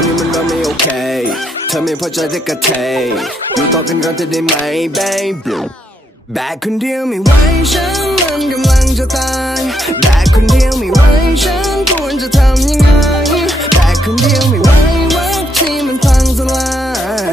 ันนี้มันเริ่มไม่โอเค เธอไม่พอใจแต่กระเทยอยู่ต่อกันก่อนจะได้ไหม baby แบกคนเดียวไม่ไหวฉันมันกำลังจะตายแบกคนเดียวไม่ไหวฉันควรจะทำยังไงแบกคนเดียวไม่ไหววักที่มันพังสลา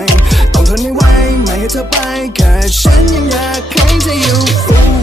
ยต้องทนให้ไหวไม่ให้เธอไปแค่ฉันยังอยากให้เธออยู่ Ooh,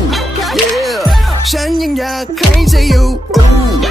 yeah ฉันยังอยากให้เธออยู่